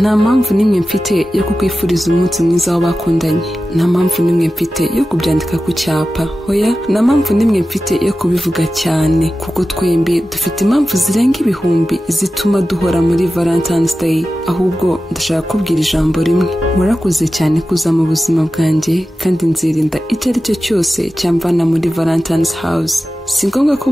nta mpamvu n'imwe mfite yo kukwifuriza umunsi mwiza w'abakundanye. Nta mpamvu n'imwe mfite yo kubyandika ku cyapa. Hoya nta mpamvu n'imwe mfite yo kubivuga cyane. Kuko twembi dufite impamvu zirenga ibihumbi zituma duhora muri valentine's day. Ahubwo ndashaka kubwira ijambo rimwe. Warakoze cyane kuza mu buzima bwanjye kandi nzirinda icyo ari cyo cyose cyamvana muri valentine's house. Si ngombwa ko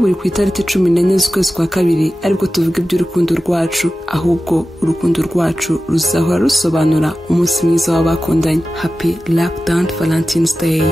buri ku itariki cumi n'enye z'ukwezi kwa kabiri ari bwo tuvuga iby'urukundo rwacu ahubwo urukundo rwacu ruzahora rusobanura umunsi mwiza w'abakundanye. Happy lockdown valentine's day.